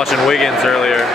watching Wiggins earlier.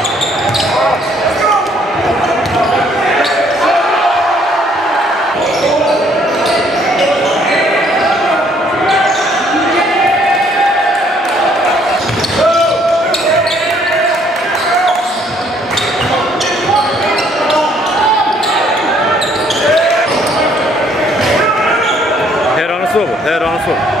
Head on a swivel, head on swivel.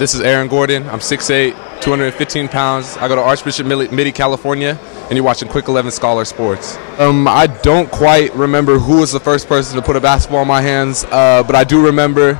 This is Aaron Gordon. I'm 6'8", 215 pounds. I go to Archbishop Mitty, California, and you're watching Qwik 11 Scholar Sports. Um, I don't quite remember who was the first person to put a basketball in my hands, uh, but I do remember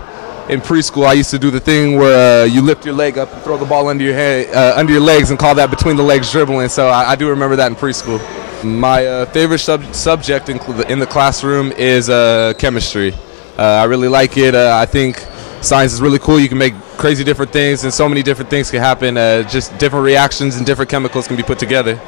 in preschool I used to do the thing where uh, you lift your leg up and throw the ball under your head, uh, under your legs, and call that between the legs dribbling. So I, I do remember that in preschool. My uh, favorite sub- subject in, in, the classroom is uh, chemistry. Uh, I really like it. I think science is really cool. You can make crazy different things, and so many different things can happen. Uh, just different reactions and different chemicals can be put together.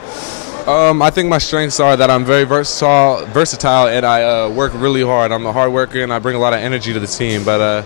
Um, I think my strengths are that I'm very versatile, versatile, and I uh, work really hard. I'm a hard worker, and I bring a lot of energy to the team. But uh,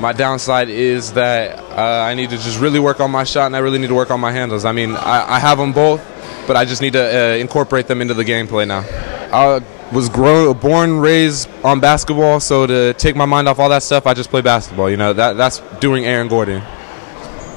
my downside is that uh, I need to just really work on my shot, and I really need to work on my handles. I mean, I, I have them both, but I just need to uh, incorporate them into the gameplay now. I was grown, born, raised on basketball, so to take my mind off all that stuff, I just play basketball. You know, that that's doing Aaron Gordon.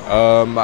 Um,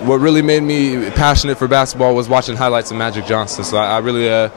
what really made me passionate for basketball was watching highlights of Magic Johnson. So I, I really uh,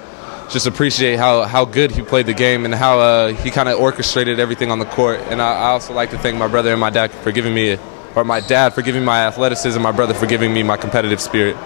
just appreciate how, how good he played the game and how uh, he kind of orchestrated everything on the court. And I, I, also like to thank my brother and my dad for giving me, or my dad for giving my athleticism, my brother for giving me my competitive spirit.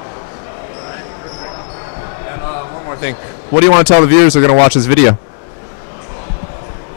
And uh, one more thing. What do you want to tell the viewers who are going to watch this video?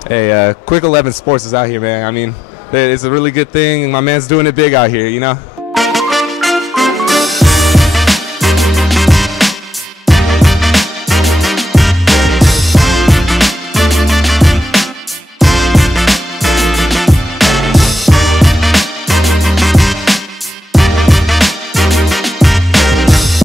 Hey, uh, Qwik 11 Sports is out here, man. I mean, it's a really good thing. My man's doing it big out here, you know?